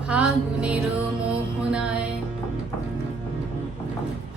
ফাগুনের মোহনায়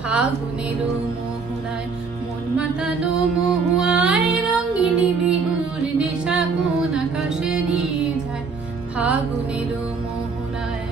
ফাগুনের মোহনায় মন মাতানো মহুয়ায় রঙ্গিনী বিহুর নেশা কোন আকাশে নিয়ে যায় ফাগুনের মোহনায়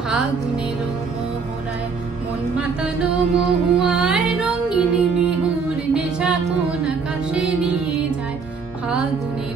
ফাগুনের মোহনায় মন মাতানো মহুয়ায় রঙ্গিনী বিহুর নেশা কোন আকাশে নিয়ে যায় ফাগুনের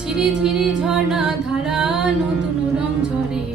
ঝিরি ঝিরি ঝর্ণা ধারা নতুন রং ঝরে।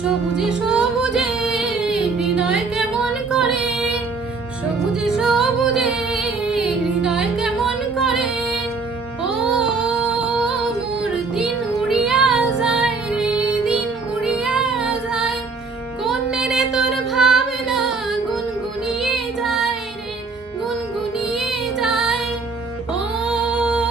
সবুজে সবুজে বিনয় কেমন করে? সবুজে সবুজে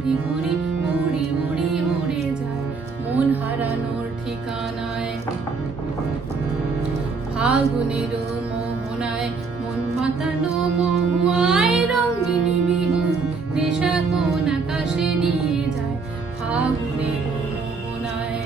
ঘুরি ঘুরি উড়ি উড়ি উড়ে যায় মন হারানোর ঠিকানায়। ফাগুনের মোহনায় মন মাতানো মহুয়ায় নেশা কোন আকাশে নিয়ে যায় ফাগুনের মোহনায়।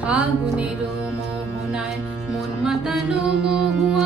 ফাগুনের মোহনায় মন মাতানো মহুয়ায়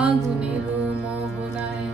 ফাগুনের মোহনায়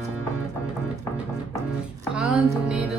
ফাগুনের